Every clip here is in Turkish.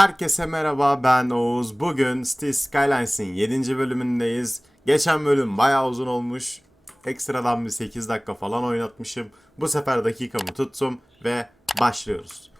Herkese merhaba ben Oğuz. Bugün City Skylines'in 7. bölümündeyiz. Geçen bölüm bayağı uzun olmuş. Ekstradan bir 8 dakika falan oynatmışım. Bu sefer dakikamı tuttum ve başlıyoruz.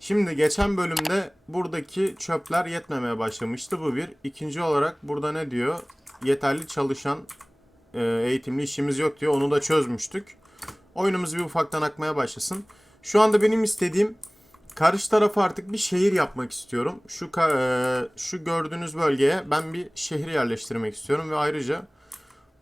Şimdi geçen bölümde buradaki çöpler yetmemeye başlamıştı. Bu bir. İkinci olarak burada ne diyor? Yeterli çalışan e, eğitimli işimiz yok diyor. Onu da çözmüştük. Oyunumuz bir ufaktan akmaya başlasın. Şu anda benim istediğim karşı tarafa artık bir şehir yapmak istiyorum. Şu e, şu gördüğünüz bölgeye ben bir şehir yerleştirmek istiyorum ve ayrıca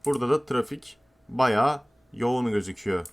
burada da trafik bayağı yoğun gözüküyor.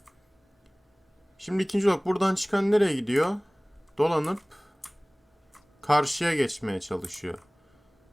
Şimdi ikinci olarak buradan çıkan nereye gidiyor? Dolanıp karşıya geçmeye çalışıyor.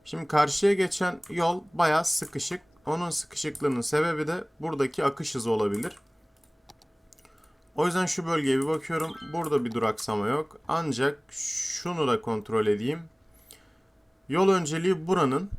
Şimdi karşıya geçen yol bayağı sıkışık. Onun sıkışıklığının sebebi de buradaki akış hızı olabilir. O yüzden şu bölgeye bir bakıyorum. Burada bir duraksama yok. Ancak şunu da kontrol edeyim. Yol önceliği buranın.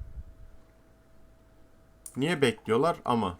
Niye bekliyorlar ama.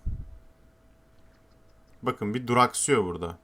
Bakın bir duraksıyor burada.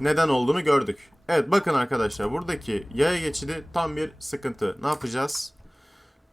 Neden olduğunu gördük. Evet bakın arkadaşlar buradaki yaya geçidi tam bir sıkıntı. Ne yapacağız?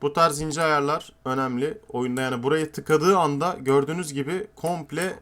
Bu tarz ince ayarlar önemli. Oyunda yani burayı tıkadığı anda gördüğünüz gibi komple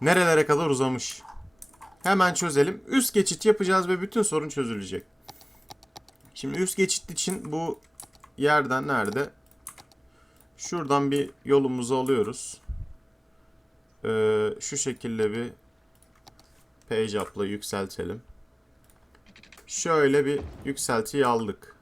nerelere kadar uzamış. Hemen çözelim. Üst geçit yapacağız ve bütün sorun çözülecek. Şimdi üst geçit için bu yerden nerede? Şuradan bir yolumuzu alıyoruz. Ee, şu şekilde bir page up'la yükseltelim. Şöyle bir yükseltiyi aldık.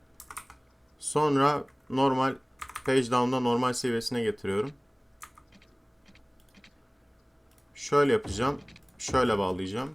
Sonra normal page down'da normal seviyesine getiriyorum. Şöyle yapacağım. Şöyle bağlayacağım.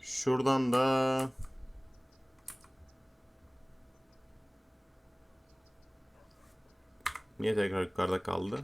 Şuradan da Niye tekrar yukarıda kaldı?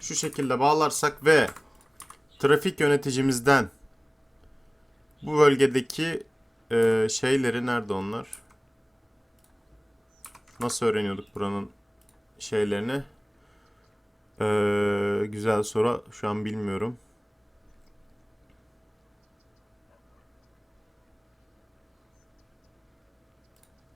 Şu şekilde bağlarsak ve trafik yöneticimizden bu bölgedeki e, şeyleri nerede onlar? Nasıl öğreniyorduk buranın şeylerini? Ee, güzel soru. Şu an bilmiyorum.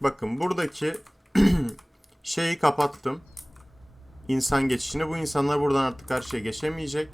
Bakın buradaki şeyi kapattım. İnsan geçişini. Bu insanlar buradan artık karşıya geçemeyecek.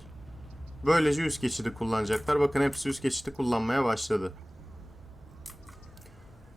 Böylece üst geçidi kullanacaklar. Bakın hepsi üst geçidi kullanmaya başladı.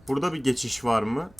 Burada bir geçiş var mı?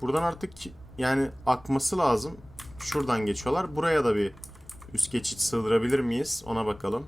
Buradan artık yani akması lazım. Şuradan geçiyorlar. Buraya da bir üst geçit sığdırabilir miyiz? Ona bakalım.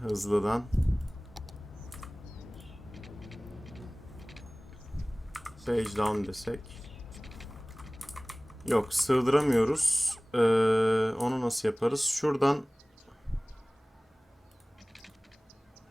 Hızlıdan. Page down desek. Yok sığdıramıyoruz. Ee, onu nasıl yaparız? Şuradan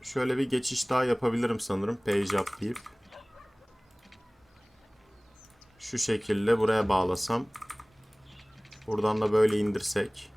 şöyle bir geçiş daha yapabilirim sanırım. Page up deyip. Şu şekilde buraya bağlasam. Buradan da böyle indirsek.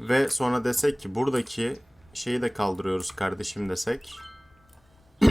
Ve sonra desek ki buradaki şeyi de kaldırıyoruz kardeşim desek.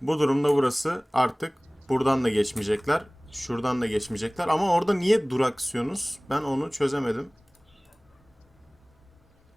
Bu durumda burası artık buradan da geçmeyecekler. Şuradan da geçmeyecekler. Ama orada niye duraksıyorsunuz? Ben onu çözemedim.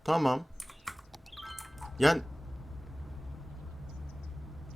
Tamam. Yani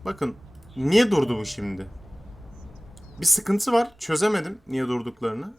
Bakın niye durdu bu şimdi? Bir sıkıntı var. Çözemedim niye durduklarını.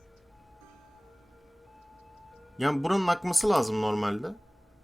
Yani buranın akması lazım normalde.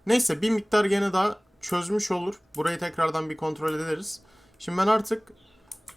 Neyse bir miktar gene daha çözmüş olur. Burayı tekrardan bir kontrol ederiz. Şimdi ben artık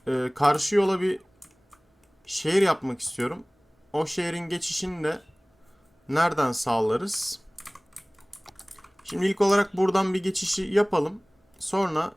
e, karşı yola bir şehir yapmak istiyorum. O şehrin geçişini de nereden sağlarız? Şimdi ilk olarak buradan bir geçişi yapalım. Sonra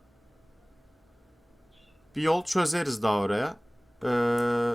bir yol çözeriz daha oraya. Ee,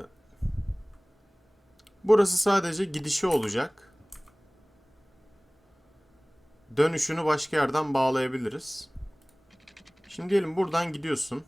burası sadece gidişi olacak. Dönüşünü başka yerden bağlayabiliriz. Şimdi diyelim buradan gidiyorsun.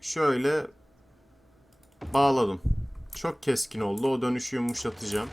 Şöyle bağladım. Çok keskin oldu. O dönüşü yumuşatacağım.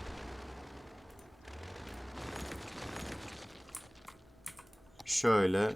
Şöyle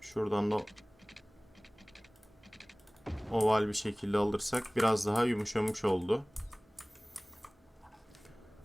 şuradan da oval bir şekilde alırsak biraz daha yumuşamış oldu.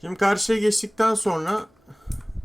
Şimdi karşıya geçtikten sonra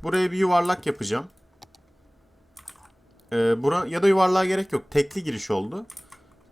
buraya bir yuvarlak yapacağım. Ee, bura ya da yuvarlığa gerek yok. Tekli giriş oldu.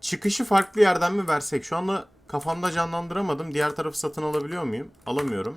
Çıkışı farklı yerden mi versek? Şu anda kafamda canlandıramadım. Diğer tarafı satın alabiliyor muyum? Alamıyorum.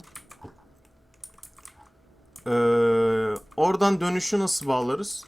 Ee, oradan dönüşü nasıl bağlarız?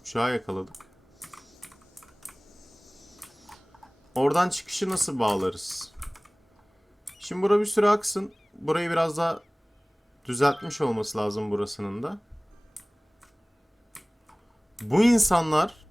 Uçağı yakaladık. Oradan çıkışı nasıl bağlarız? Şimdi bura bir süre aksın. Burayı biraz daha düzeltmiş olması lazım burasının da. Bu insanlar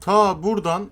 ta buradan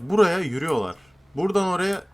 buraya yürüyorlar. Buradan oraya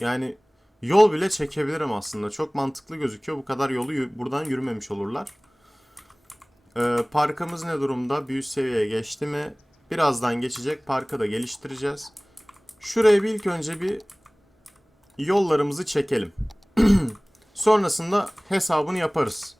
yani yol bile çekebilirim aslında. Çok mantıklı gözüküyor. Bu kadar yolu buradan yürümemiş olurlar. Ee, parkımız ne durumda? Bir üst seviyeye geçti mi? Birazdan geçecek. Parkı da geliştireceğiz. Şuraya bir ilk önce bir yollarımızı çekelim. Sonrasında hesabını yaparız.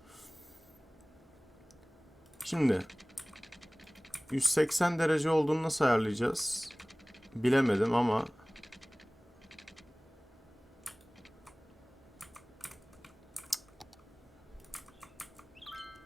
Şimdi 180 derece olduğunu nasıl ayarlayacağız? Bilemedim ama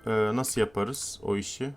Ee, nasıl yaparız o işi?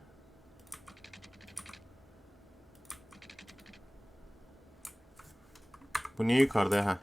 Bu niye yukarıda? Heh.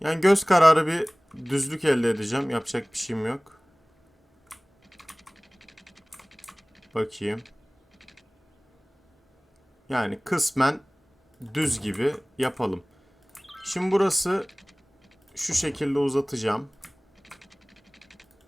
Yani göz kararı bir düzlük elde edeceğim. Yapacak bir şeyim yok. Bakayım. Yani kısmen düz gibi yapalım. Şimdi burası şu şekilde uzatacağım.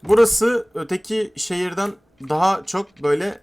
Burası öteki şehirden daha çok böyle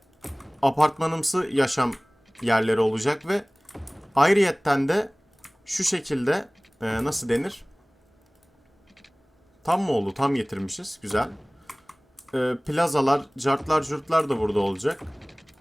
apartmanımsı yaşam yerleri olacak ve ayrıyetten de şu şekilde e, nasıl denir? Tam mı oldu? Tam getirmişiz. Güzel. E, plazalar, cartlar, curtlar da burada olacak.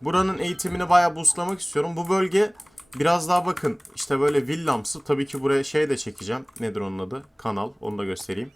Buranın eğitimini bayağı boostlamak istiyorum. Bu bölge biraz daha bakın. işte böyle villamsı. Tabii ki buraya şey de çekeceğim. Nedir onun adı? Kanal. Onu da göstereyim.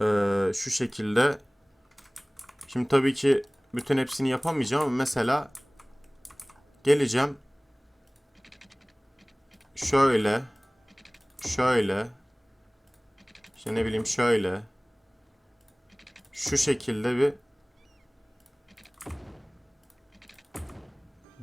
E, şu şekilde. Şimdi tabii ki bütün hepsini yapamayacağım ama mesela geleceğim. Şöyle. Şöyle. İşte ne bileyim şöyle. Şu şekilde bir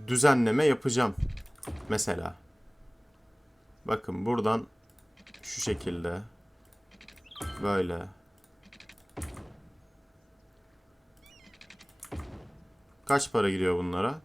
düzenleme yapacağım. Mesela. Bakın buradan şu şekilde. Böyle. Kaç para gidiyor bunlara?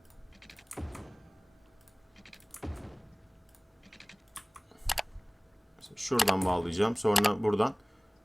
Şuradan bağlayacağım. Sonra buradan.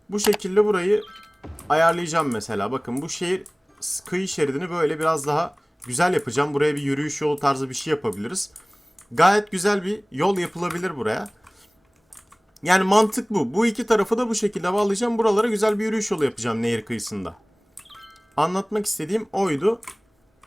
Bu şekilde burayı ayarlayacağım mesela. Bakın bu şehir kıyı şeridini böyle biraz daha güzel yapacağım. Buraya bir yürüyüş yolu tarzı bir şey yapabiliriz. Gayet güzel bir yol yapılabilir buraya. Yani mantık bu. Bu iki tarafı da bu şekilde bağlayacağım. Buralara güzel bir yürüyüş yolu yapacağım nehir kıyısında. Anlatmak istediğim oydu.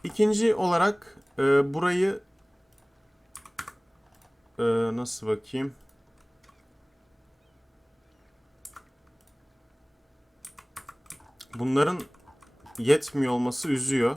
İkinci olarak e, burayı e, nasıl bakayım? Bunların yetmiyor olması üzüyor.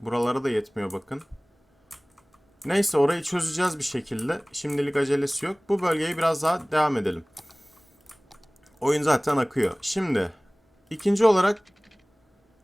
Buralara da yetmiyor bakın. Neyse orayı çözeceğiz bir şekilde. Şimdilik acelesi yok. Bu bölgeyi biraz daha devam edelim. Oyun zaten akıyor. Şimdi ikinci olarak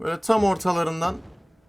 böyle tam ortalarından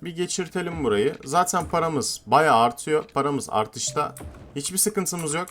bir geçirtelim burayı. Zaten paramız bayağı artıyor. Paramız artışta. Hiçbir sıkıntımız yok.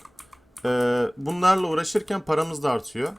Ee, bunlarla uğraşırken paramız da artıyor.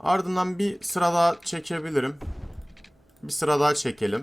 Ardından bir sıra daha çekebilirim. Bir sıra daha çekelim.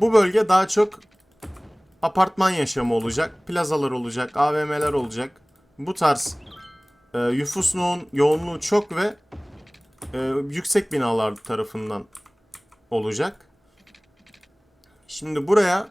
Bu bölge daha çok apartman yaşamı olacak. Plazalar olacak, AVM'ler olacak. Bu tarz e, nüfusun yoğunluğu çok ve e, yüksek binalar tarafından olacak. Şimdi buraya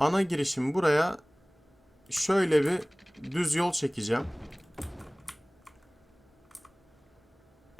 ana girişim buraya şöyle bir düz yol çekeceğim.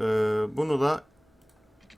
Ee, bunu da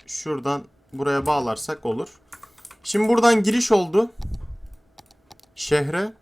şuradan buraya bağlarsak olur. Şimdi buradan giriş oldu. Şehre.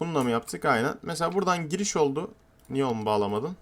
Bununla mı yaptık? Aynen. Mesela buradan giriş oldu. Niye onu bağlamadın?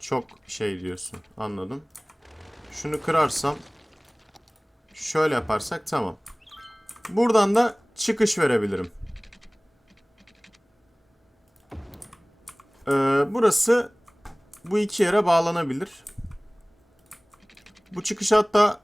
Çok şey diyorsun. Anladım. Şunu kırarsam şöyle yaparsak tamam. Buradan da çıkış verebilirim. Ee, burası bu iki yere bağlanabilir. Bu çıkışı hatta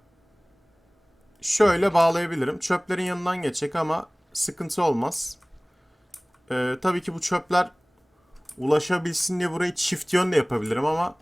şöyle bağlayabilirim. Çöplerin yanından geçecek ama sıkıntı olmaz. Ee, tabii ki bu çöpler ulaşabilsin diye burayı çift yönde yapabilirim ama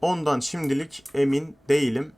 ondan şimdilik emin değilim.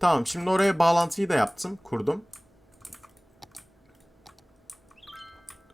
Tamam şimdi oraya bağlantıyı da yaptım, kurdum.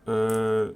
Ee,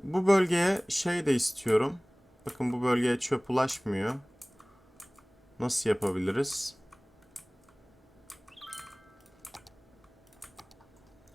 bu bölgeye şey de istiyorum. Bakın bu bölgeye çöp ulaşmıyor. Nasıl yapabiliriz?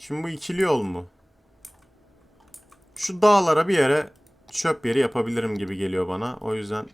Şimdi bu ikili yol mu? Şu dağlara bir yere çöp yeri yapabilirim gibi geliyor bana. O yüzden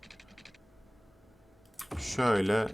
şöyle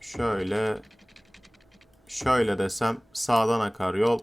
şöyle şöyle desem sağdan akar yol.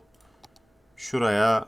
Şuraya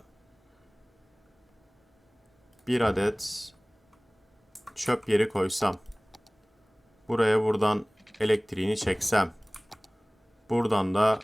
bir adet çöp yeri koysam. Buraya buradan elektriğini çeksem. Buradan da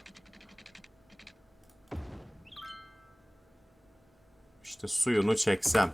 işte suyunu çeksem.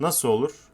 Nasıl olur?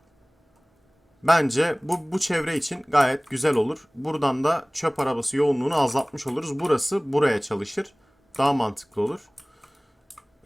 Bence bu, bu çevre için gayet güzel olur. Buradan da çöp arabası yoğunluğunu azaltmış oluruz. Burası buraya çalışır. Daha mantıklı olur.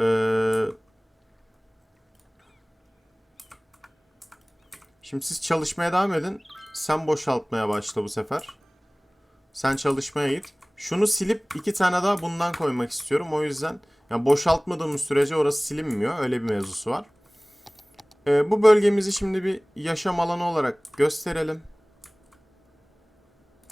Ee, şimdi siz çalışmaya devam edin. Sen boşaltmaya başla bu sefer. Sen çalışmaya git. Şunu silip iki tane daha bundan koymak istiyorum. O yüzden yani boşaltmadığımız sürece orası silinmiyor. Öyle bir mevzusu var. Ee, bu bölgemizi şimdi bir yaşam alanı olarak gösterelim.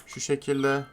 Şu şekilde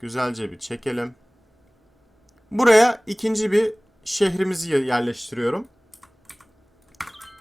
güzelce bir çekelim. Buraya ikinci bir şehrimizi yerleştiriyorum.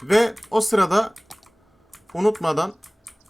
Ve o sırada unutmadan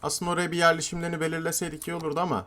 aslında oraya bir yerleşimlerini belirleseydik iyi olurdu ama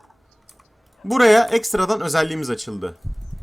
buraya ekstradan özelliğimiz açıldı.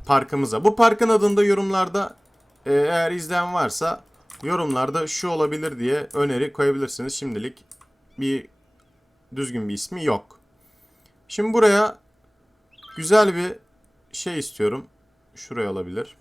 Parkımıza. Bu parkın adında yorumlarda e, eğer izleyen varsa yorumlarda şu olabilir diye öneri koyabilirsiniz. Şimdilik bir düzgün bir ismi yok. Şimdi buraya güzel bir şey istiyorum. Şuraya olabilir.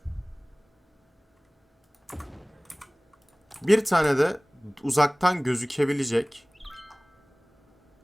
Bir tane de uzaktan gözükebilecek.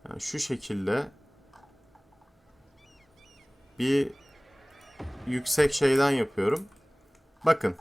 Yani şu şekilde bir yüksek şeyden yapıyorum. Bakın.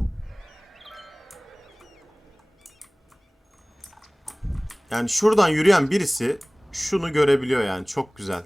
Yani şuradan yürüyen birisi şunu görebiliyor yani çok güzel.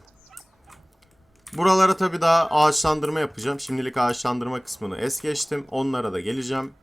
Buralara tabii daha ağaçlandırma yapacağım. Şimdilik ağaçlandırma kısmını es geçtim. Onlara da geleceğim.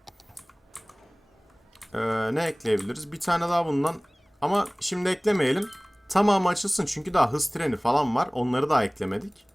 Ee, ne ekleyebiliriz? Bir tane daha bundan. Ama şimdi eklemeyelim. Tamamı açılsın çünkü daha hız treni falan var. Onları daha eklemedik.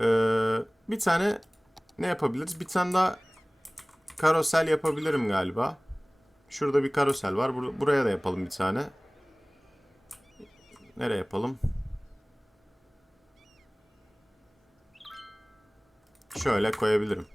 Ee, bir tane ne yapabiliriz? Bir tane daha karosel yapabilirim galiba. Şurada bir karosel var. Bur buraya da yapalım bir tane. Nereye yapalım? Şöyle koyabilirim.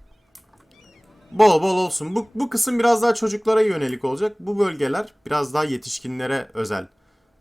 Bol bol olsun. Bu, bu kısım biraz daha çocuklara yönelik olacak. Bu bölgeler biraz daha yetişkinlere özel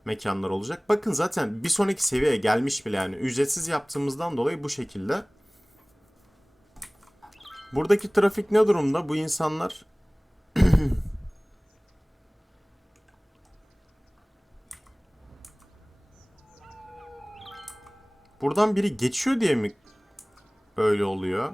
mekanlar olacak. Bakın zaten bir sonraki seviyeye gelmiş bile yani. Ücretsiz yaptığımızdan dolayı bu şekilde. Buradaki trafik ne durumda? Bu insanlar Buradan biri geçiyor diye mi öyle oluyor?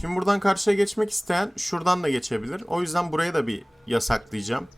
Şimdi buradan karşıya geçmek isteyen şuradan da geçebilir. O yüzden buraya da bir yasaklayacağım.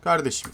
Kardeşim.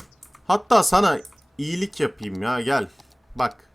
Hatta sana iyilik yapayım ya gel. Bak.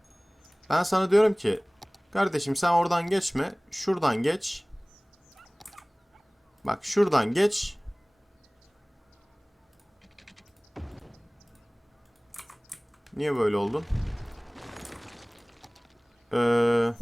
Ben sana diyorum ki kardeşim sen oradan geçme. Şuradan geç. Bak şuradan geç. Niye böyle oldun? Eee...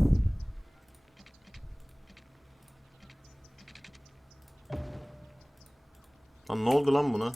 Lan ne oldu lan buna?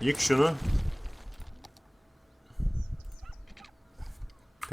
Yık şunu.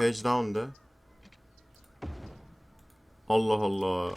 Page down de. Allah Allah.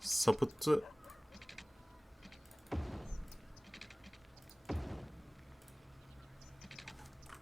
Sapıttı.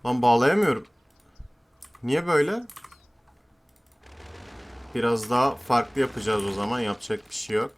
Lan bağlayamıyorum. Niye böyle? Biraz daha farklı yapacağız o zaman. Yapacak bir şey yok.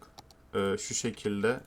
Ee, şu şekilde.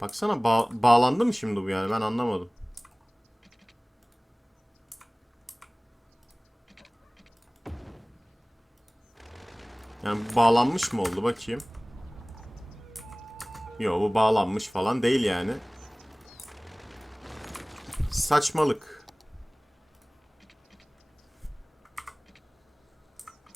Baksana ba- bağlandı mı şimdi bu yani? Ben anlamadım. Yani bağlanmış mı oldu bakayım. Yo bu bağlanmış falan değil yani. Saçmalık.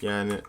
Yani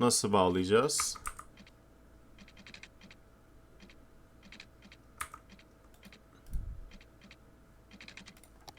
nasıl bağlayacağız?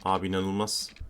Abi inanılmaz.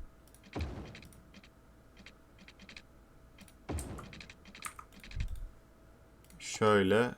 Şöyle.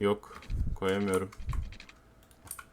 Yok. Koyamıyorum.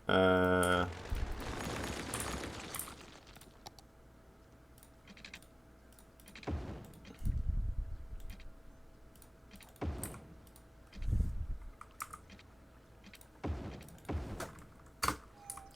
Ee,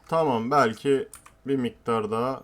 tamam belki bir miktar daha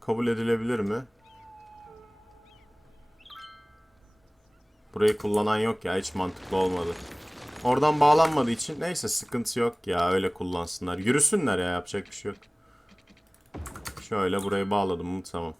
kabul edilebilir mi? Burayı kullanan yok ya hiç mantıklı olmadı. Oradan bağlanmadığı için neyse sıkıntı yok ya öyle kullansınlar. Yürüsünler ya yapacak bir şey yok. Şöyle burayı bağladım mı tamam.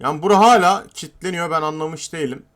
Yani bura hala kilitleniyor ben anlamış değilim.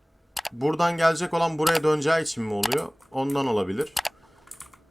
Buradan gelecek olan buraya döneceği için mi oluyor? Ondan olabilir.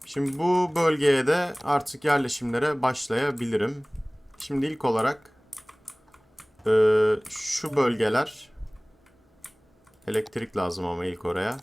Şimdi bu bölgeye de artık yerleşimlere başlayabilirim. Şimdi ilk olarak eee, şu bölgeler elektrik lazım ama ilk oraya.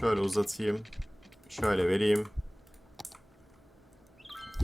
Şöyle uzatayım. Şöyle vereyim.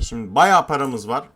Şimdi bayağı paramız var.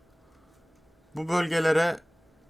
Bu bölgelere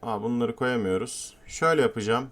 Aa, bunları koyamıyoruz. Şöyle yapacağım.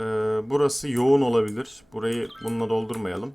Ee, burası yoğun olabilir. Burayı bununla doldurmayalım.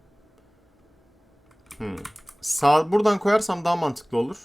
Hmm. Sağ, buradan koyarsam daha mantıklı olur.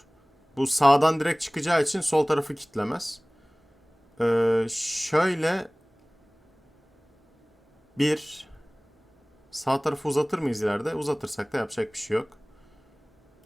Bu sağdan direkt çıkacağı için sol tarafı kitlemez. Ee, şöyle bir sağ tarafı uzatır mıyız ileride? Uzatırsak da yapacak bir şey yok.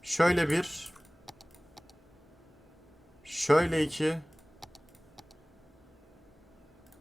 Şöyle bir şöyle iki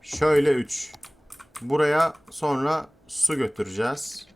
şöyle üç buraya sonra su götüreceğiz.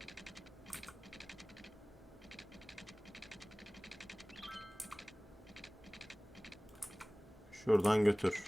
Şuradan götür.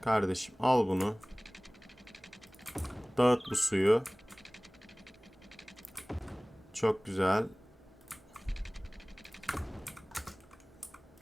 Kardeşim al bunu. Dağıt bu suyu. Çok güzel.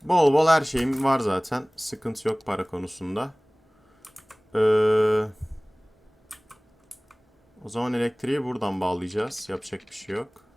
Bol bol her şeyim var zaten. Sıkıntı yok para konusunda. Ee, o zaman elektriği buradan bağlayacağız. Yapacak bir şey yok.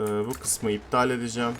Ee, bu kısmı iptal edeceğim.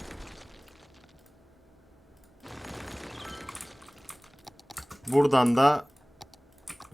Buradan da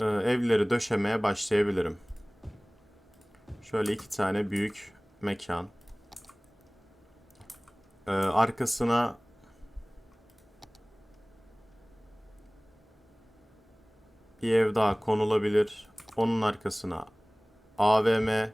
e, evleri döşemeye başlayabilirim. Şöyle iki tane büyük mekan. Ee, arkasına bir ev daha konulabilir. Onun arkasına AVM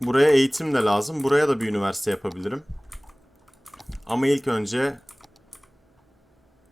buraya eğitim de lazım. Buraya da bir üniversite yapabilirim. Ama ilk önce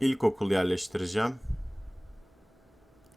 ilkokul yerleştireceğim.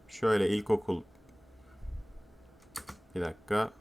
Şöyle ilkokul bir dakika.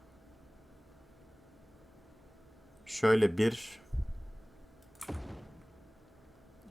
Şöyle bir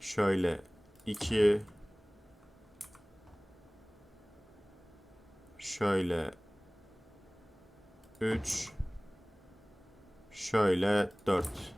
şöyle iki şöyle üç şöyle dört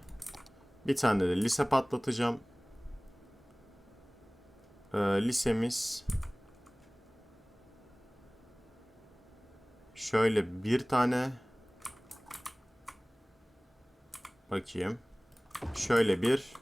bir tane de lise patlatacağım. Ee, lisemiz şöyle bir tane Bakayım. Şöyle bir.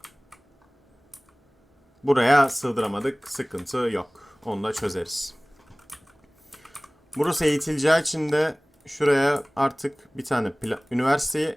Buraya sığdıramadık. Sıkıntı yok. Onu da çözeriz. Burası eğitileceği için de şuraya artık bir tane üniversiteyi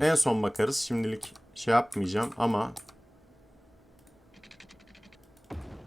en son bakarız. Şimdilik şey yapmayacağım ama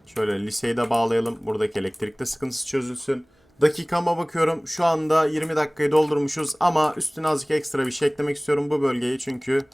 şöyle liseyi de bağlayalım. Buradaki elektrikte sıkıntısı çözülsün. Dakikama bakıyorum. Şu anda 20 dakikayı doldurmuşuz ama üstüne azıcık ekstra bir şey eklemek istiyorum bu bölgeyi çünkü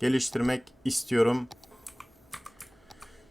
geliştirmek istiyorum.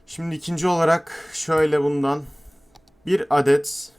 Şimdi ikinci olarak şöyle bundan bir adet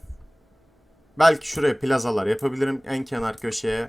belki şuraya plazalar yapabilirim en kenar köşeye.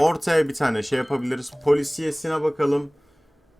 Ortaya bir tane şey yapabiliriz. Polisiyesine bakalım.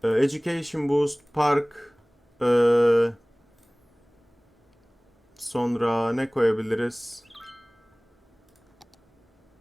Ee, Education Boost, Park, ee, sonra ne koyabiliriz?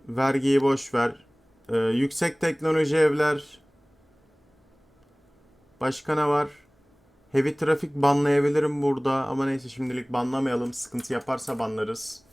Vergiyi boş ver. Ee, yüksek teknoloji evler. Başka ne var? Heavy trafik banlayabilirim burada ama neyse şimdilik banlamayalım. Sıkıntı yaparsa banlarız.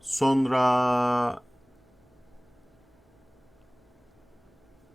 Sonra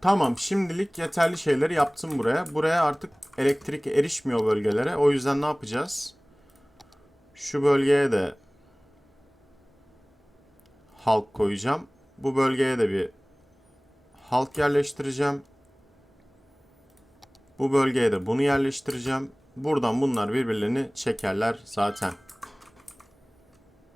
Tamam şimdilik yeterli şeyleri yaptım buraya. Buraya artık elektrik erişmiyor bölgelere. O yüzden ne yapacağız? Şu bölgeye de halk koyacağım. Bu bölgeye de bir halk yerleştireceğim. Bu bölgeye de bunu yerleştireceğim. Buradan bunlar birbirlerini çekerler zaten.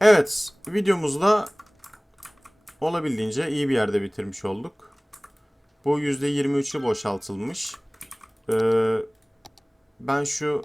Evet, videomuzda olabildiğince iyi bir yerde bitirmiş olduk. Bu %23'ü boşaltılmış. Ee, ben şu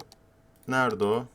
nerede o?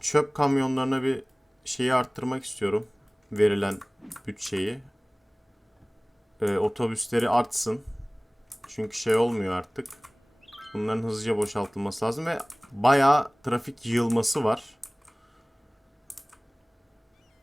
Çöp kamyonlarına bir şeyi arttırmak istiyorum. Verilen bütçeyi. Ee, otobüsleri artsın. Çünkü şey olmuyor artık. Bunların hızlıca boşaltılması lazım ve bayağı trafik yığılması var.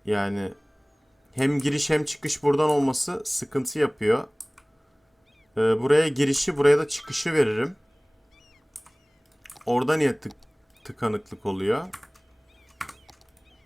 Yani hem giriş hem çıkış buradan olması sıkıntı yapıyor. Ee, buraya girişi buraya da çıkışı veririm. Orada niye tık tıkanıklık oluyor?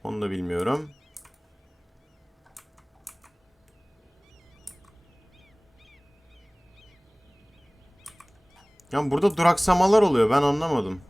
Onu da bilmiyorum. Ya burada duraksamalar oluyor. Ben anlamadım.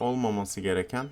Olmaması gereken.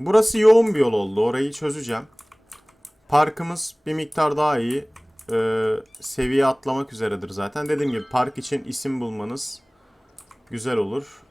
Burası yoğun bir yol oldu. Orayı çözeceğim. Parkımız bir miktar daha iyi. Ee, seviye atlamak üzeredir zaten. Dediğim gibi park için isim bulmanız güzel olur.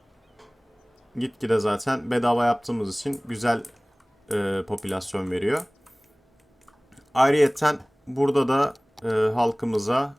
Gitgide zaten bedava yaptığımız için güzel e, popülasyon veriyor. Ayrıyeten burada da e, halkımıza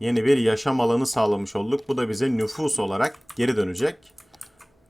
yeni bir yaşam alanı sağlamış olduk. Bu da bize nüfus olarak geri dönecek.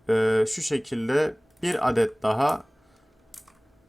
E, şu şekilde bir adet daha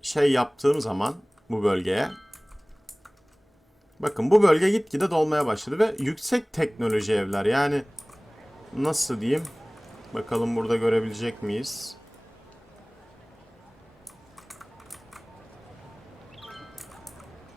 şey yaptığım zaman bu bölgeye bakın bu bölge gitgide dolmaya başladı ve yüksek teknoloji evler yani nasıl diyeyim bakalım burada görebilecek miyiz?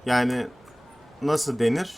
Yani nasıl denir?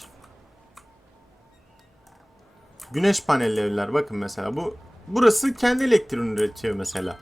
Güneş panelli evler bakın mesela bu burası kendi elektriğini üretiyor mesela.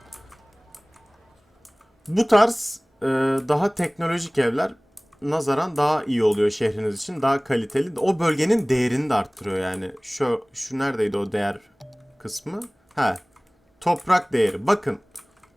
Bu tarz e, daha teknolojik evler nazaran daha iyi oluyor şehriniz için. Daha kaliteli. O bölgenin değerini de arttırıyor yani. Şu şu neredeydi o değer kısmı? Ha. Toprak değeri. Bakın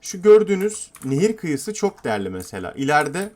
şu gördüğünüz nehir kıyısı çok değerli mesela. İleride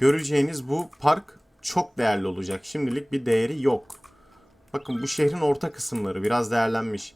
göreceğiniz bu park çok değerli olacak. Şimdilik bir değeri yok. Bakın bu şehrin orta kısımları biraz değerlenmiş.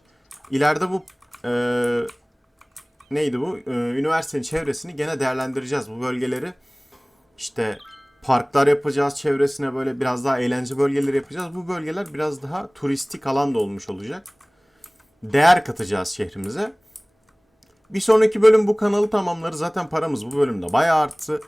İleride bu e, neydi bu? E, üniversitenin çevresini gene değerlendireceğiz. Bu bölgeleri işte parklar yapacağız. Çevresine böyle biraz daha eğlence bölgeleri yapacağız. Bu bölgeler biraz daha turistik alan da olmuş olacak. Değer katacağız şehrimize. Bir sonraki bölüm bu kanalı tamamları. Zaten paramız bu bölümde bayağı arttı.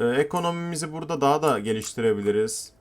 Ee, ekonomimizi burada daha da geliştirebiliriz.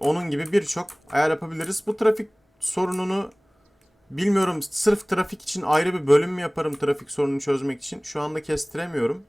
Onun gibi birçok ayar yapabiliriz. Bu trafik sorununu bilmiyorum sırf trafik için ayrı bir bölüm mü yaparım trafik sorununu çözmek için. Şu anda kestiremiyorum.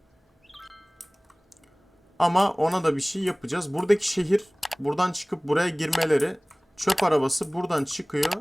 Ama ona da bir şey yapacağız. Buradaki şehir buradan çıkıp buraya girmeleri çöp arabası buradan çıkıyor.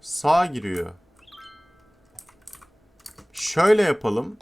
Sağa giriyor. Şöyle yapalım.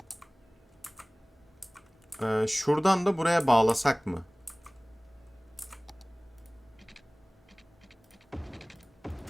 Ee, şuradan da buraya bağlasak mı?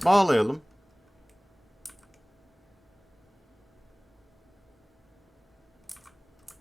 Bağlayalım.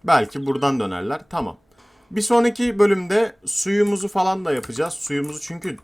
Belki buradan dönerler. Tamam. Bir sonraki bölümde suyumuzu falan da yapacağız. Suyumuzu çünkü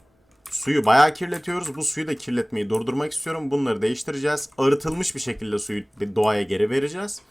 suyu bayağı kirletiyoruz. Bu suyu da kirletmeyi durdurmak istiyorum. Bunları değiştireceğiz. Arıtılmış bir şekilde suyu doğaya geri vereceğiz.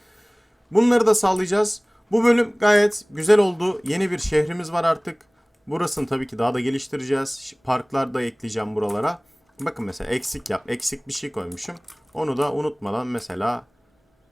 Bunları da sağlayacağız. Bu bölüm gayet güzel oldu. Yeni bir şehrimiz var artık. Burasını tabii ki daha da geliştireceğiz. Parklar da ekleyeceğim buralara. Bakın mesela eksik yap. Eksik bir şey koymuşum. Onu da unutmadan mesela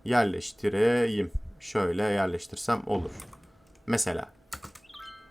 yerleştireyim. Şöyle yerleştirsem olur. Mesela.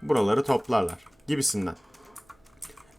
Buraları toplarlar. Gibisinden.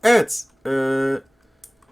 Evet. eee,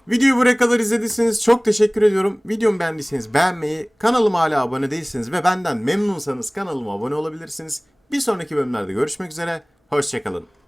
videoyu buraya kadar izlediyseniz çok teşekkür ediyorum. Videomu beğendiyseniz beğenmeyi, kanalıma hala abone değilseniz ve benden memnunsanız kanalıma abone olabilirsiniz. Bir sonraki bölümlerde görüşmek üzere. Hoşçakalın.